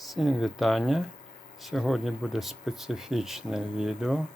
Всім вітання. Сьогодні буде специфічне відео.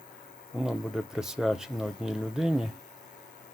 Воно буде присвячено одній людині,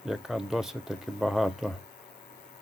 яка досить таки багато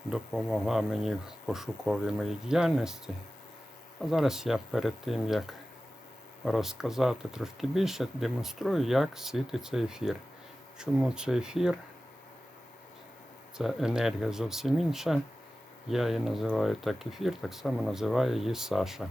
допомогла мені в пошуковій моїй діяльності. А зараз я перед тим, як розказати трошки більше, демонструю, як світиться ефір. Чому це ефір? Це енергія зовсім інша. Я її називаю так ефір, так само називає її Саша.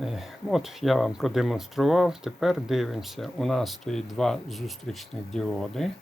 Е, От я вам продемонстрував. Тепер дивимося. У нас стоїть два зустрічних діоди.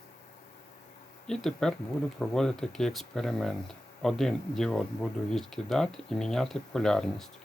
І тепер буду проводити такий експеримент. Один діод буду відкидати і міняти полярність.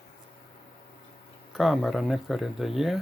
Камера не передає.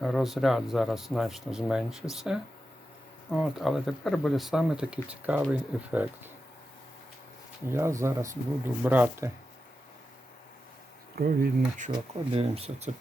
Розряд зараз значно зменшився. От, але тепер буде саме такий цікавий ефект. Я зараз буду брати провідничок. От дивимося, це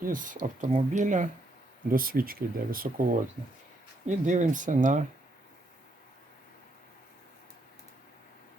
із автомобіля до свічки йде високовольтна. І дивимося на.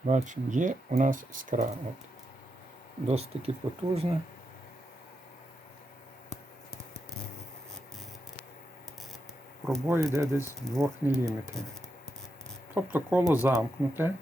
Бачимо, є у нас іскра. От. Досить таки потужна. Пробой йде десь 2 мм. Тобто коло замкнуте.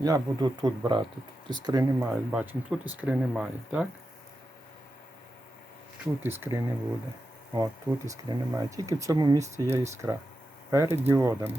Я буду тут брати. Тут іскри немає. Бачимо, тут іскри немає, так? Тут іскри не буде. О, тут іскри немає. Тільки в цьому місці є іскра. Перед діодами.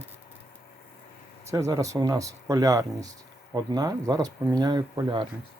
Це зараз у нас полярність одна. Зараз поміняю полярність.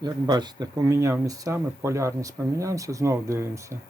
Як бачите, поміняв місцями, полярність помінявся, знову дивимося.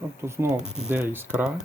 Тобто знову йде іскра,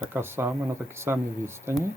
така сама, на такій самій відстані.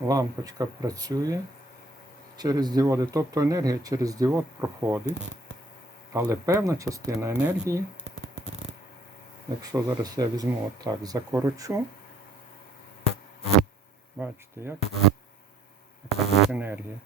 Лампочка працює через діоди, тобто енергія через діод проходить, але певна частина енергії, якщо зараз я візьму отак, закорочу, бачите, як? Яка енергія.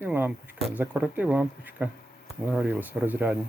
І лампочка. Закоротив лампочка. Загорілася розрядні.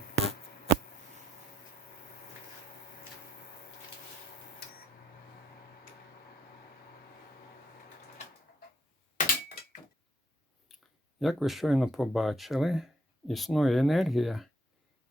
Як ви щойно побачили, існує енергія,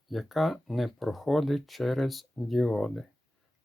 яка не проходить через діоди.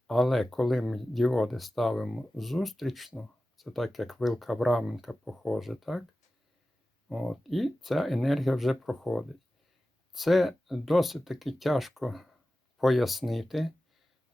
Але коли ми діоди ставимо зустрічно, це так як вилка Авраменка похоже, так? От, і ця енергія вже проходить. Це досить таки тяжко пояснити,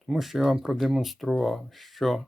тому що я вам продемонстрував, що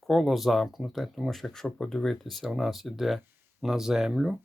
коло замкнуте, тому що якщо подивитися, у нас іде на землю,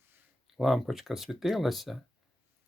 лампочка світилася,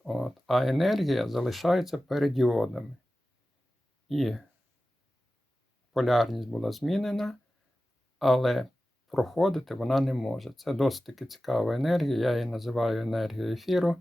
от, а енергія залишається перед діодами. І полярність була змінена, але проходити вона не може. Це досить таки цікава енергія. Я її називаю енергією ефіру.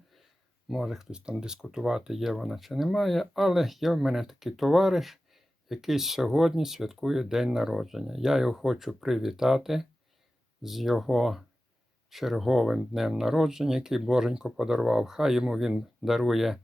Може хтось там дискутувати, є вона чи немає, але є в мене такий товариш, який сьогодні святкує день народження. Я його хочу привітати з його черговим днем народження, який Боженько подарував. Хай йому він дарує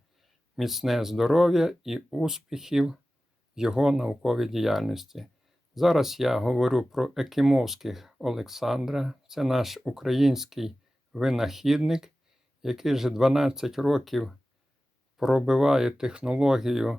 міцне здоров'я і успіхів в його науковій діяльності. Зараз я говорю про Екимовських Олександра. Це наш український винахідник, який вже 12 років пробиває технологію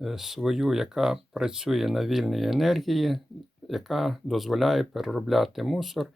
е, свою, яка працює на вільній енергії, яка дозволяє переробляти мусор.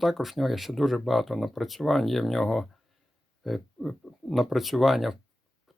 Також в нього є ще дуже багато напрацювань. Є в нього е, напрацювання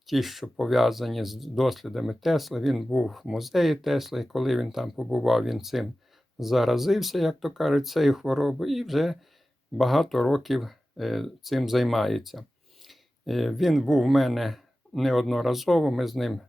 ті, що пов'язані з дослідами Тесла. Він був в музеї Тесла, і коли він там побував, він цим заразився, як то кажуть, цією хворобою, і вже багато років цим займається. Е, Він був в мене неодноразово, ми з ним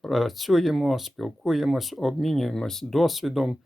працюємо, спілкуємось, обмінюємось досвідом,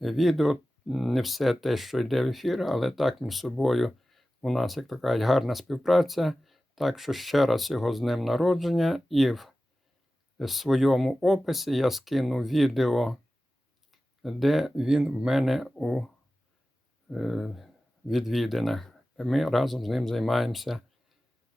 відео. Не все те, що йде в ефір, але так між собою у нас, як то кажуть, гарна співпраця. Так що ще раз його з днем народження, і в своєму описі я скину відео, де він в мене у е, відвідинах. Ми разом з ним займаємося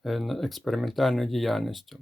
е, експериментальною діяльністю.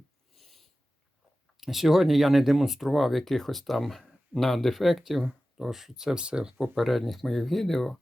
Сьогодні я не демонстрував якихось там надефектів, тому що це все в попередніх моїх відео.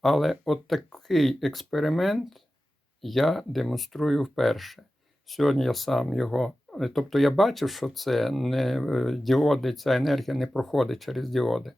Але от такий експеримент я демонструю вперше. Сьогодні я сам його. е, Тобто я бачив, що це не е, діоди, ця енергія не проходить через діоди.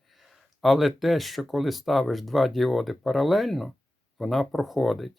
Але те, що коли ставиш два діоди паралельно, вона проходить.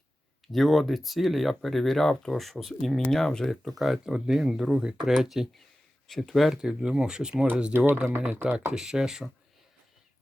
Діоди цілі я перевіряв, то що і міняв вже, як то кажуть, один, другий, третій, четвертий. Думав, щось може з діодами не так, чи ще що.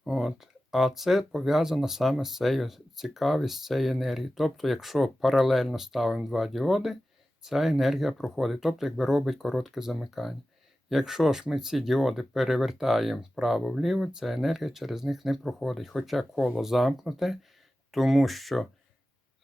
От. А це пов'язано саме з цією цікавістю цієї енергії. Тобто, якщо паралельно ставимо два діоди, ця енергія проходить, тобто, якби робить коротке замикання. Якщо ж ми ці діоди перевертаємо вправо-вліво, ця енергія через них не проходить. Хоча коло замкнуте, тому що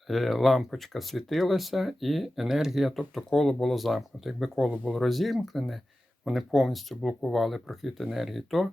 е, лампочка світилася і енергія, тобто коло було замкнуте. Якби коло було розімкнене, вони повністю блокували прохід енергії, то,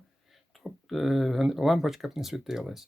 то е, лампочка б не світилася.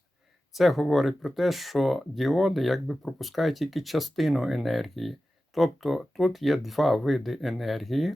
Це говорить про те, що діоди якби пропускають тільки частину енергії. Тобто тут є два види енергії,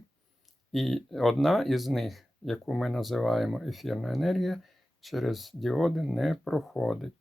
і одна із них, яку ми називаємо ефірна енергія, через діоди не проходить.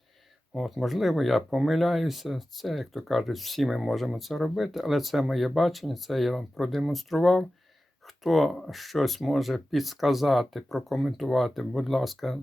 От, можливо, я помиляюся. Це, як то кажуть, всі ми можемо це робити, але це моє бачення, це я вам продемонстрував. Хто щось може підсказати, прокоментувати, будь ласка,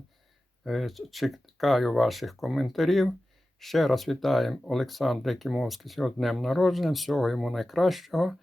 е, чекаю ваших коментарів. Ще раз вітаємо Олександра Якимовського з його днем народження. Всього йому найкращого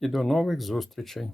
і до нових зустрічей.